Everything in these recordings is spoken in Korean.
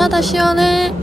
시원하다 시원해.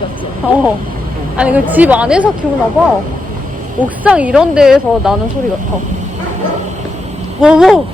맛있어? 어. 아니 그 집 안에서 키우나 봐. 옥상 이런 데에서 나는 소리 같아. 워워.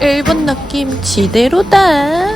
일본 느낌 지대로다.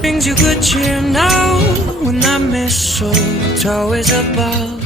Brings you good cheer now when that mistletoe is above.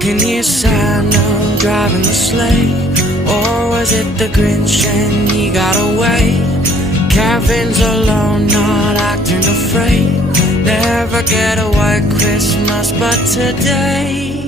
Can you Santa driving the sleigh? Or was it the Grinch and he got away? Kevin's alone, not acting afraid. Never get a white Christmas, but today,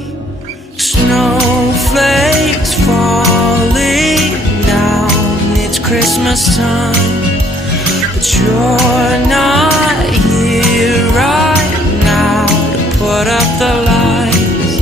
snowflakes falling down. It's Christmas time. But you're not here right now to put up the lights.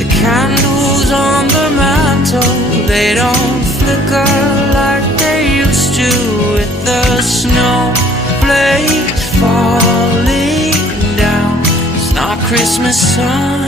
The candles on the mantle, they don't flicker like they used to with the snow snowflakes falling down. It's not Christmas time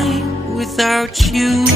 without you.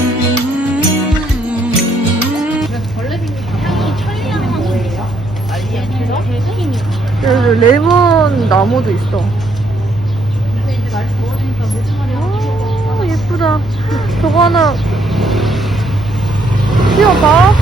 여기 레몬 나무도 있어. 아, 예쁘다. 저거 하나 피워봐.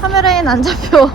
카메라엔 안 잡혀.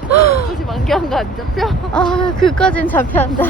만개한 거 안 잡혀? 아, 그까진 잡혀한다.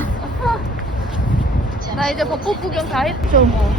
나 이제 벚꽃 구경 다 했죠 뭐.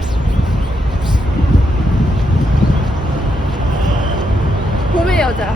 봄의 여자,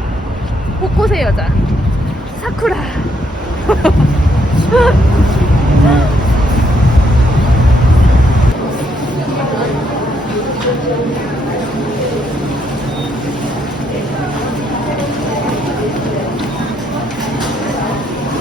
벚꽃의 여자, 사쿠라.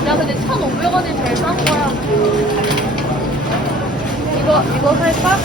야 근데 1,500원이 제일 싼 거야. 이거 살까?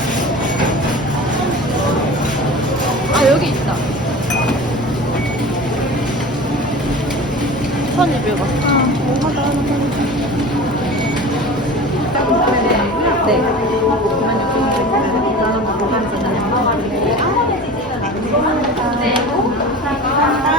아 여기 있다. 1,200원. 아, 뭐 하다 하나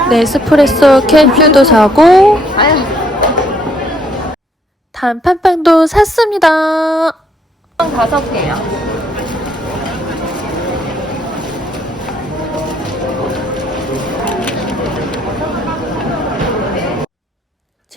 네스프레소 캡슐도 사고 단팥빵도 샀습니다. 다섯 개야.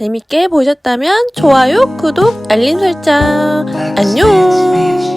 재밌게 보셨다면 좋아요, 구독, 알림 설정. 안녕!